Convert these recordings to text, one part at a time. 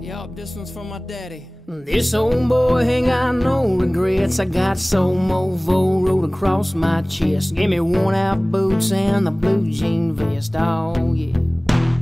Yup, this one's from my daddy. This old boy ain't got no regrets. I got SOMOFO rolled across my chest. Give me worn out boots and the blue jean vest. Oh, yeah.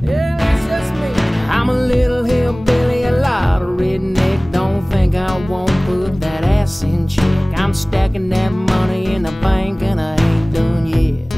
Yeah, that's just me. I'm a little hillbilly, a lot of redneck. Don't think I won't put that ass in check. I'm stacking that money in the bank and I ain't done yet.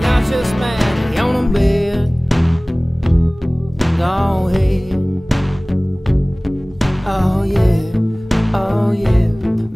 Not just man, on a bed. Oh. Oh yeah, oh yeah,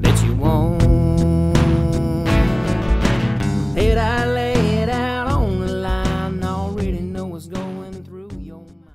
bet you won't. I lay it out on the line? Already know what's going through your mind.